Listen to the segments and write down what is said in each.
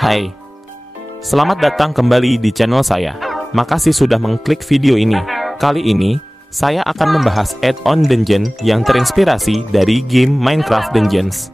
Hai, selamat datang kembali di channel saya. Makasih sudah mengklik video ini. Kali ini, saya akan membahas add-on dungeon yang terinspirasi dari game Minecraft Dungeons.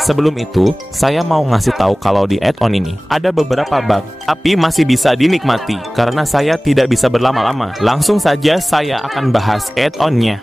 Sebelum itu, saya mau ngasih tahu kalau di add-on ini ada beberapa bug, tapi masih bisa dinikmati karena saya tidak bisa berlama-lama. Langsung saja saya akan bahas add-onnya.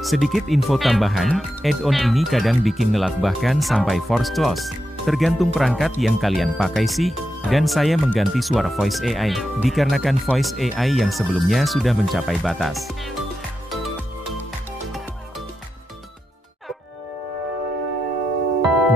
Sedikit info tambahan, add-on ini kadang bikin ngelak bahkan sampai force close. Tergantung perangkat yang kalian pakai sih, dan saya mengganti suara voice AI, dikarenakan voice AI yang sebelumnya sudah mencapai batas.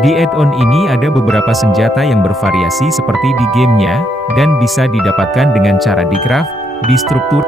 Di add-on ini ada beberapa senjata yang bervariasi seperti di gamenya, dan bisa didapatkan dengan cara di craft, di struktur,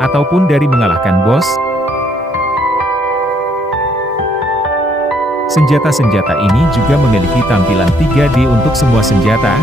ataupun dari mengalahkan boss, Senjata-senjata ini juga memiliki tampilan 3D untuk semua senjata.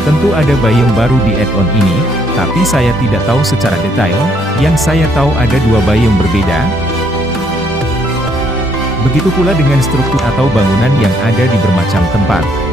Tentu ada bayung baru di add-on ini, tapi saya tidak tahu secara detail, yang saya tahu ada dua bayung berbeda, Begitu pula dengan struktur atau bangunan yang ada di bermacam tempat.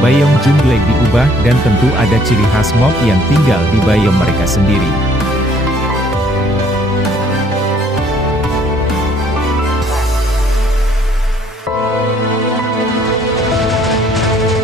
Bayam jungle diubah dan tentu ada ciri khas mob yang tinggal di bayam mereka sendiri.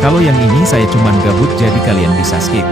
Kalau yang ini saya cuman gabut jadi kalian bisa skip.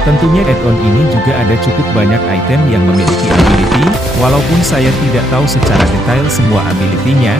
Tentunya add-on ini juga ada cukup banyak item yang memiliki ability, walaupun saya tidak tahu secara detail semua ability-nya.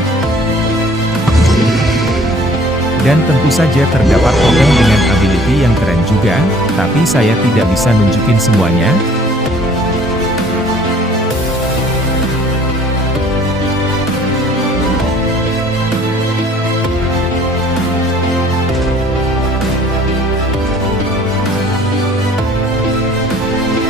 Dan tentu saja terdapat token dengan ability yang keren juga, tapi saya tidak bisa nunjukin semuanya,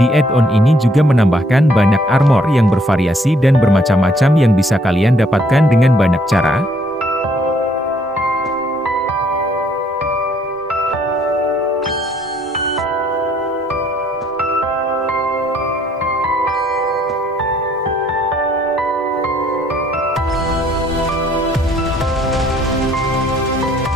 Di add-on ini juga menambahkan banyak armor yang bervariasi dan bermacam-macam yang bisa kalian dapatkan dengan banyak cara.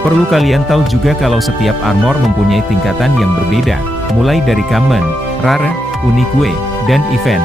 Perlu kalian tahu juga kalau setiap armor mempunyai tingkatan yang berbeda mulai dari common, rare, unique, dan event.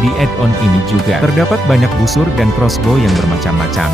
Di add-on ini juga terdapat banyak busur dan crossbow yang bermacam-macam.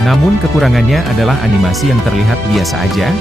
Namun kekurangannya adalah animasi yang terlihat biasa aja,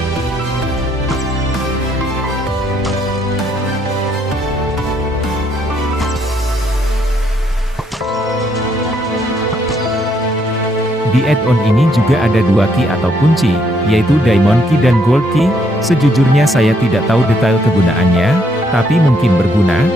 Di add-on ini juga ada dua key atau kunci, yaitu Diamond Key dan Gold Key. Sejujurnya saya tidak tahu detail kegunaannya, tapi mungkin berguna.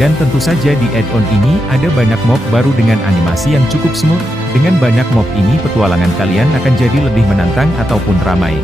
Dan tentu saja di add-on ini ada banyak mob baru dengan animasi yang cukup smooth. Dengan banyak mob ini petualangan kalian akan jadi lebih menantang ataupun ramai.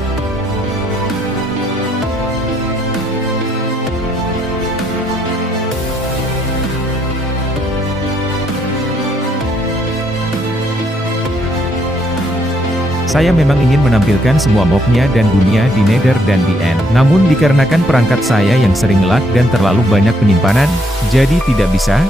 Saya memang ingin menampilkan semua mobnya dan dunia di Nether dan di End. Namun dikarenakan perangkat saya yang sering lag dan terlalu banyak penyimpanan, jadi tidak bisa,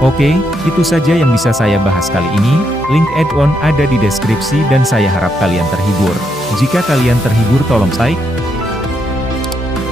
Oke, itu saja yang bisa saya bahas kali ini, link add-on ada di deskripsi dan saya harap kalian terhibur. Jika kalian terhibur tolong like,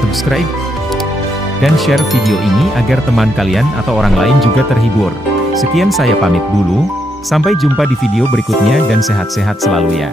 subscribe, dan share video ini agar teman kalian atau orang lain juga terhibur. Sekian saya pamit dulu, sampai jumpa di video berikutnya dan sehat-sehat selalu ya.